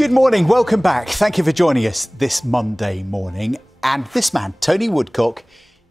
Good morning, welcome back. Thank you for joining us this Monday morning. And this man, Tony Woodcock,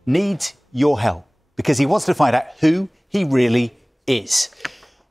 needs your help because he wants to find out who he really is.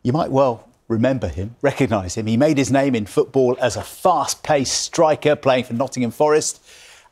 You might well remember him, recognise him. He made his name in football as a fast paced striker playing for Nottingham Forest.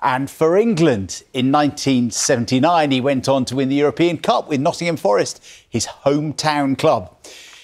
And for England in 1979, he went on to win the European Cup with Nottingham Forest, his hometown club.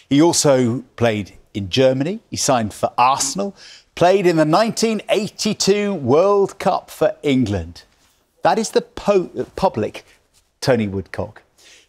He also played in Germany, he signed for Arsenal, played in the 1982 World Cup for England. That is the public Tony Woodcock.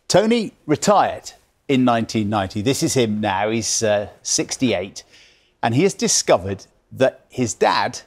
Tony retired in 1990. This is him now. He's uh, 68. And he has discovered that his dad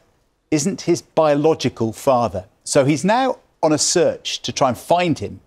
isn't his biological father. So he's now on a search to try and find him.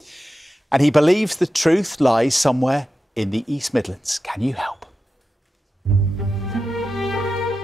And he believes the truth lies somewhere in the East Midlands. Can you help?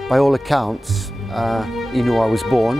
By all accounts, uh, he knew I was born.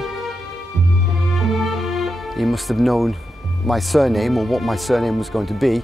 He must have known my surname or what my surname was going to be.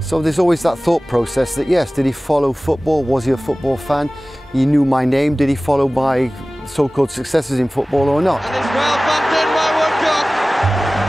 So there's always that thought process that yes, did he follow football? Was he a football fan? He knew my name. Did he follow my so-called successes in football or not? And it's well bumped in by Woodcock.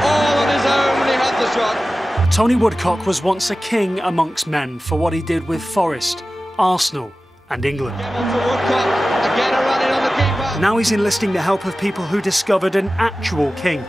All on his own when he had the shot. Tony Woodcock was once a king amongst men for what he did with Forest, Arsenal, and England. Give on to Woodcock. Again a run in on the keeper. Now he's enlisting the help of people who discovered an actual king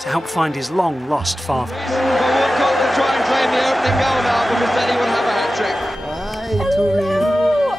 to help find his long lost father. For Woodcock to try and claim the opening goal now because then he would have a hat trick. Hi, Turi.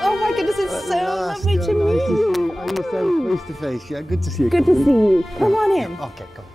Oh my goodness, it's so lovely to meet you. Are you face to face? Yeah, good to see you. Good to see you. Come on in. Okay, come.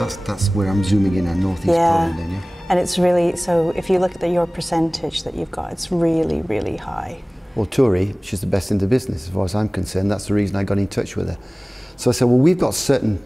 That's that's where I'm zooming in on northeast Poland, then, yeah. And it's really, so if you look at the, your percentage that you've got, it's really, really high. Well, Turi, she's the best in the business as far as I'm concerned. That's the reason I got in touch with her. So I said, well, we've got certain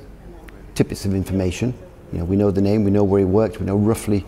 tidbits of information. You know, we know the name, we know where he worked, we know roughly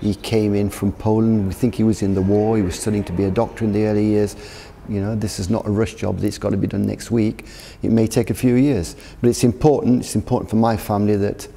he came in from Poland. We think he was in the war. He was studying to be a doctor in the early years. You know, this is not a rush job. It's got to be done next week. It may take a few years, but it's important. It's important for my family that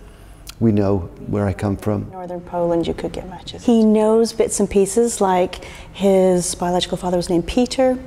we know where I come from. Northern Poland, you could get matches. He knows bits and pieces, like his biological father was named Peter.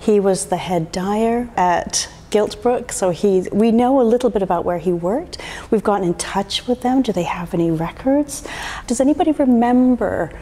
He was the head dyer at Giltbrook, so he, we know a little bit about where he worked. We've gotten in touch with them. Do they have any records? Does anybody remember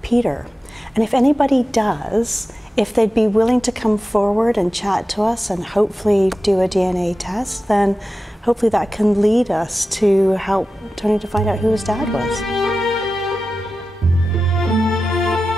Peter? And if anybody does, if they'd be willing to come forward and chat to us and hopefully do a DNA test, then hopefully that can lead us to help Tony to find out who his dad was.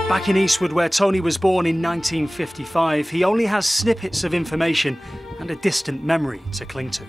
Back in Eastwood, where Tony was born in 1955, he only has snippets of information and a distant memory to cling to.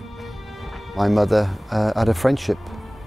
My mother uh, had a friendship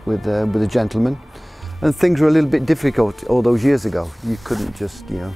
with, uh, with a gentleman, and things were a little bit difficult all those years ago. You couldn't just, you know,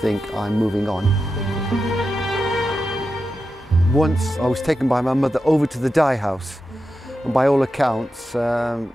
think I'm moving on. Once I was taken by my mother over to the dye house, and by all accounts, um,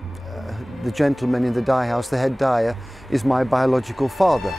the gentleman in the dye house, the head dyer, is my biological father.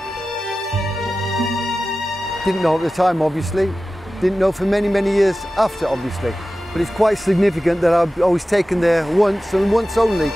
Didn't know at the time, obviously. Didn't know for many, many years after, obviously. But it's quite significant that I've always taken there once and once only.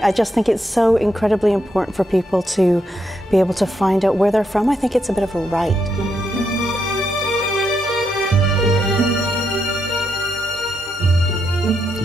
I just think it's so incredibly important for people to be able to find out where they're from. I think it's a bit of a right.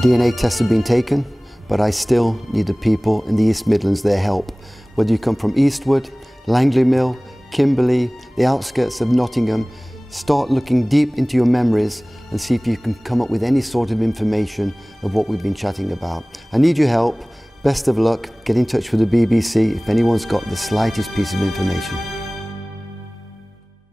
DNA tests have been taken, but I still need the people in the East Midlands their help. Whether you come from Eastwood, Langley Mill, Kimberley, the outskirts of Nottingham, start looking deep into your memories and see if you can come up with any sort of information of what we've been chatting about. I need your help. Best of luck. Get in touch with the BBC if anyone's got the slightest piece of information.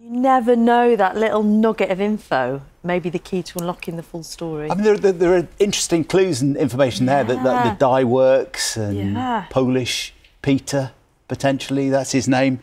You never know that little nugget of info may be the key to unlocking the full story. I mean, there, there, there are interesting clues and information there that, that the dye works and Yeah. Polish Peter, potentially, that's his name.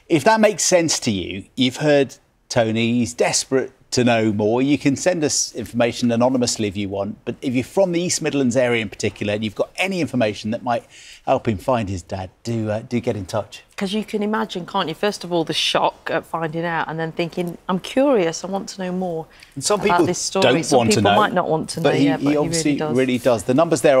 If that makes sense to you, you've heard Tony, he's desperate to know more, you can send us information anonymously if you want. But if you're from the East Midlands area in particular and you've got any information that might help him find his dad, do uh, do get in touch. Because you can imagine, can't you? First of all, the shock at finding out, and then thinking, "I'm curious. I want to know more." And some about people this story. don't some want people to know. might not want to know. But he, yeah, he but he obviously really does. The number's there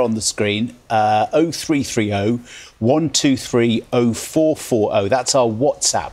on the screen. Uh, 0330 123 0440. That's our WhatsApp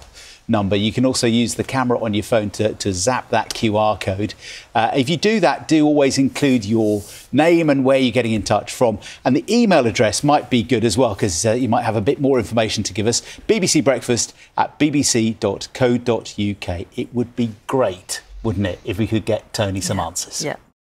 number. You can also use the camera on your phone to, to zap that QR code. Uh, if you do that, do always include your name and where you're getting in touch from. And the email address might be good as well because uh, you might have a bit more information to give us. BBC Breakfast at bbc.co.uk. It would be great, wouldn't it, if we could get Tony some answers. Yeah.